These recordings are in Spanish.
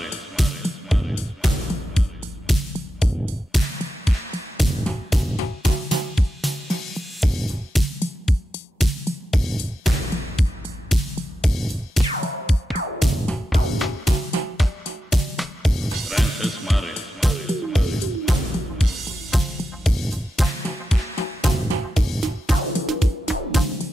Brothers.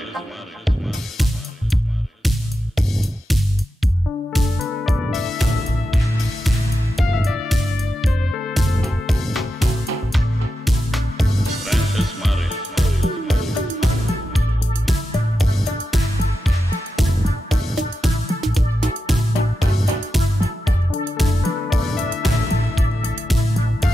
Es Mare.